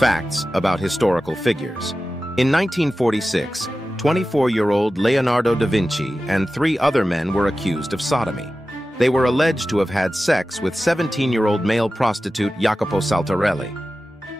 Facts about historical figures. In 1946, 24-year-old Leonardo da Vinci and three other men were accused of sodomy. They were alleged to have had sex with 17-year-old male prostitute Jacopo Saltarelli.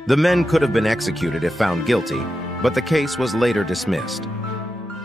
The men could have been executed if found guilty, but the case was later dismissed.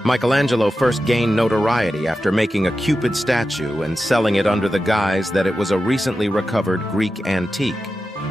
Michelangelo first gained notoriety after making a Cupid statue and selling it under the guise that it was a recently recovered Greek antique.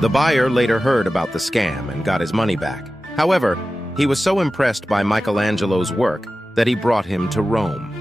The buyer later heard about the scam and got his money back. However, he was so impressed by Michelangelo's work that he brought him to Rome.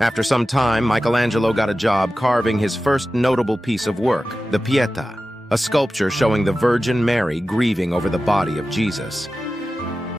After some time, Michelangelo got a job carving his first notable piece of work, the Pietà, a sculpture showing the Virgin Mary grieving over the body of Jesus.